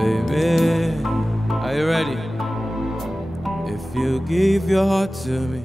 Baby, are you ready? If you give your heart to me,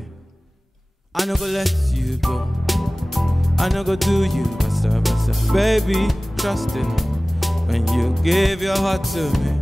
I no let you go. I no do you basa basa. Baby, trust in. When you give your heart to me,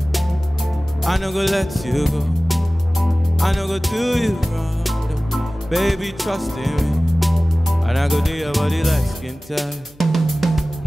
I no go let you go. I no go do you wrong. no. Baby, trust in me. And I go do your body like skin tight.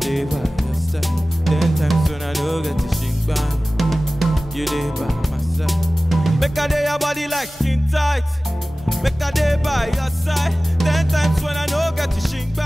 Lay by your side. Ten times when I know get to shink by. You lay by my side. Make a day your body like skin tight. Make a day by your side. Ten times when I know get to shink by.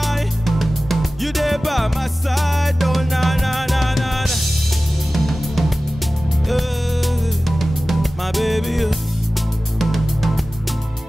My baby.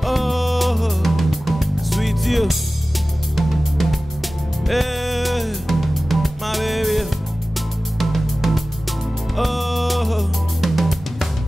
oh. Sweet you. Hey, my baby. Oh,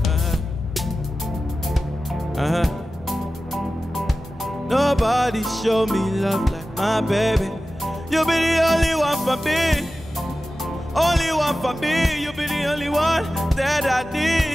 uh-huh. Uh-huh. Nobody show me love like my baby. You be the only one for me. Only one for me. You be the only one that I need.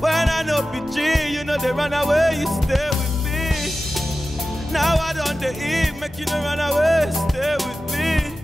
When I know PG, you know they run away, you stay with me. Now I don't the eat, make you no run away, stay with me.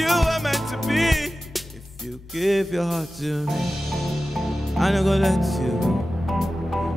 You were meant to be. If you give your heart to me, I no go let you.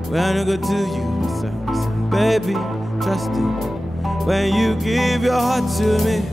When I no go to you, so, baby, trust it. When you give your heart to me,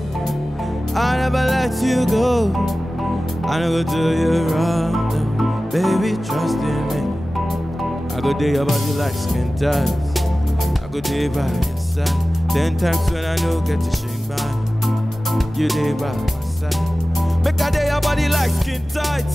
I never let you go. I never do you wrong, no. baby, trust in me. Go do your body like skin tight. I go day by your side. Ten times when I know get to shake by. You day by my side. Make a day your body like skin tight.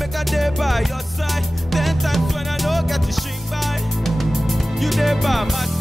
Make a day by your side. Ten times when I know get to shake by. You day by my side.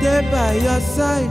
There by your side.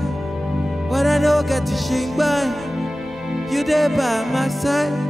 When I know get to shing by. You there by my side.